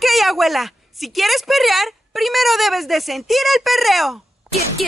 Ok, abuela. Si quieres perrear, primero debes de sentir el perreo.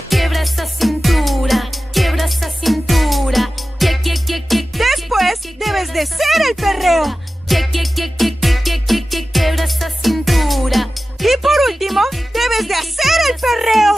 Quiebra esa cintura, quiebra esa cintura. Después debes de ser el perreo. Quiebra esa cintura. Y por último, debes de hacer el perreo.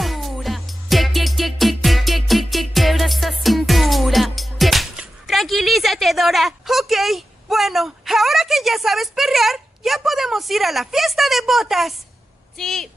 Quiebra esa cintura. Tranquilízate, Dora. Ok, bueno, ahora a la fiesta de botas. Sí,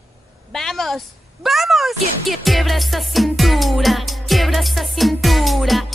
vamos. ¡Vamos! Quiebra esa cintura, quiebra esa cintura.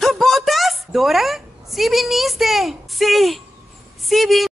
¿Botas? ¿Dora? Sí viniste. Sí.